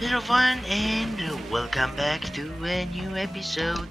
Hello everyone and welcome back to a new episode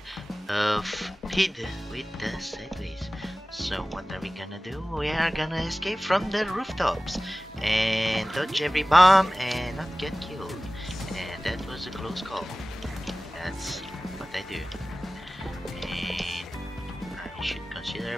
of PID with the Sideways. So what are we gonna do? We are gonna escape from the rooftops and dodge every bomb and not get killed. And that was a close call. That's what I do. And I should consider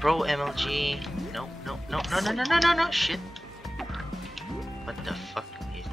Pro MLG. No, no, no, no, no, no, no, no, no, shit. What the fuck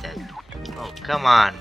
that? Oh, come on.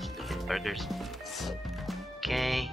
Stupid burgers. Okay.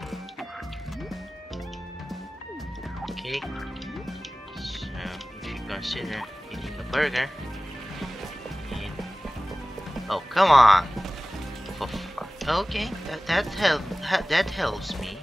Okay. So, if you consider eating a burger. And... Oh, come on. Okay, that that help that helps me.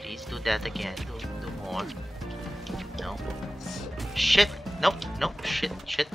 Please do that again. Do do more. No. Shit. Nope. Nope. Shit. Shit.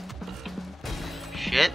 Shit.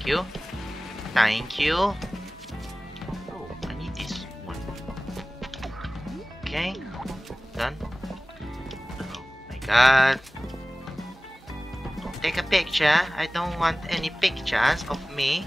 Thank you. Thank you. Oh, I need this one. Okay. Done. Oh my god. Take a picture. I don't want any pictures of me.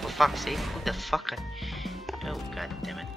For fuck's sake. Who the fuck? Oh god damn it.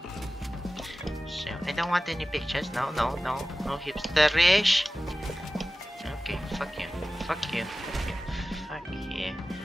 So, I don't want any pictures. No, no, no. No hipsterish. Okay, fuck you. Fuck you. Fuck you. Fuck you.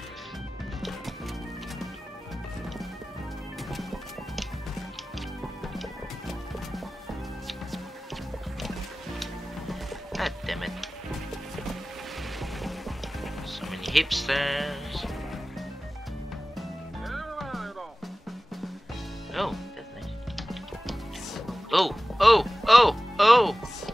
Hipsters. Oh, that's nice. Oh, oh, oh, oh!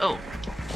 Oh,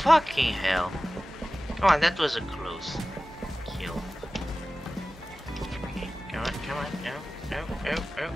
fucking hell. Oh, come on, that was a close kill. Okay, come on, come on, no, no, no, no.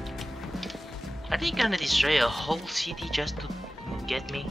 Are they gonna destroy a whole city just to get me?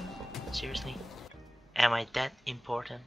Seriously? Am I that important?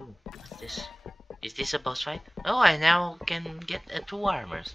Ooh, what's this? Is this a boss fight? Oh, I now can get uh, two armors.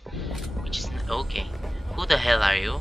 Which is okay. Who the hell are you?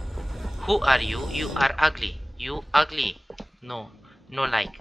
Who are you? You are ugly. You ugly. No. No like.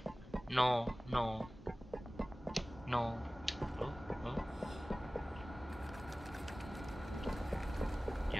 No. No. No. Oh, oh.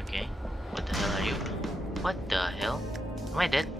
Okay. What the hell are you? What the hell? Am I dead?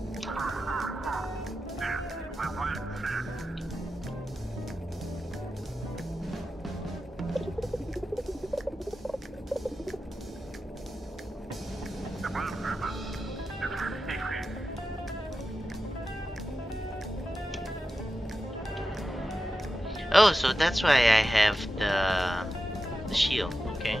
Oh, so that's why I have the, the shield, okay.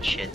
Shit.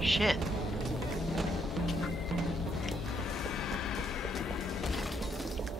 Shit.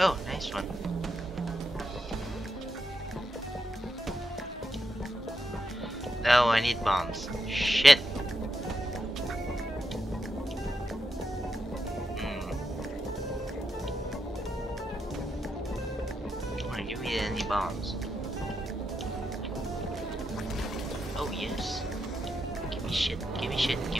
Oh, nice one. No, I need bombs. Shit.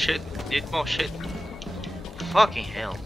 Shit, need more shit. Fucking hell.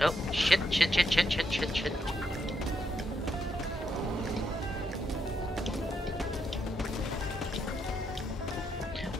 Oh, shit, shit, shit, shit, shit, shit, shit.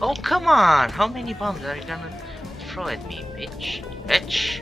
Oh, come on! How many bombs are you gonna throw at me, bitch? Bitch!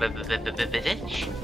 B-b-b-b-b-bitch! That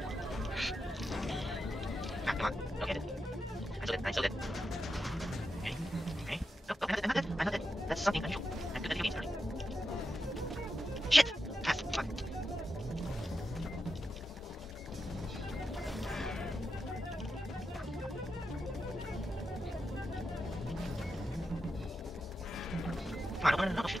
No, no, no, shit.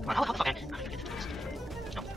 Come on, how, how the fuck? Just-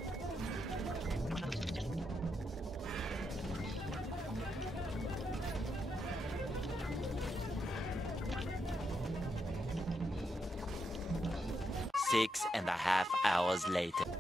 Six and a half hours later.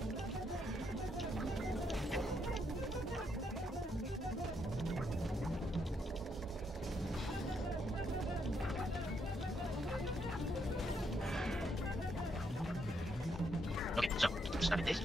Okay, so, start this.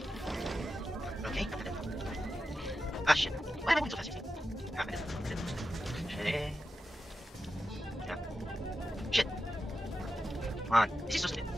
Okay, Ah, shit. Why am I going so fast? Ah, Shit. Yeah. Shit. Come on. This is so stupid.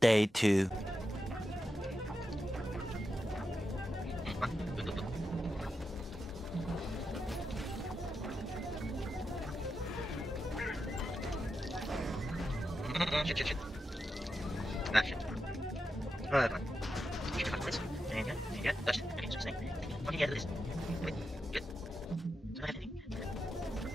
Day 2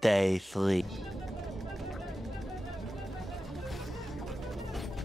Day three.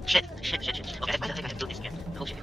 Shit, shit, shit, shit. Okay, I, I think I to do this whole shit.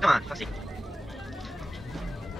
Come on, let's.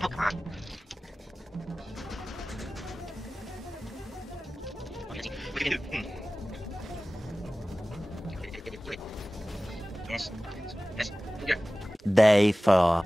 Oh, come on. Can do? Hmm. Day four.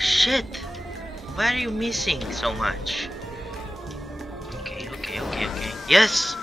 Shit! Why are you missing so much? Okay, okay, okay, okay. Yes!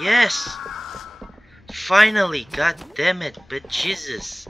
Yes! Finally, god damn it, but Jesus!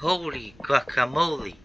Holy guacamole!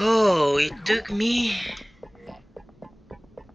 Oh, it took me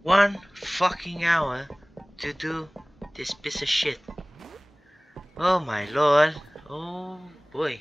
one fucking hour to do this piece of shit. Oh my lord. Oh boy.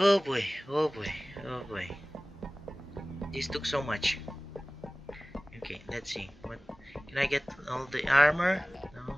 Oh boy. Oh boy. Oh boy. This took so much. Okay, let's see. What can I get all the armor? No.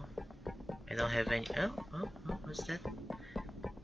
I don't have any oh, oh, oh what's that?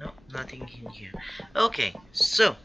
No, nothing in here. Okay, so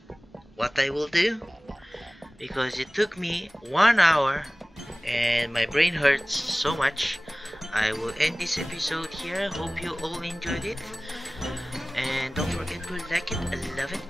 what I will do because it took me one hour and my brain hurts so much I will end this episode here hope you all enjoyed it and don't forget to like it love it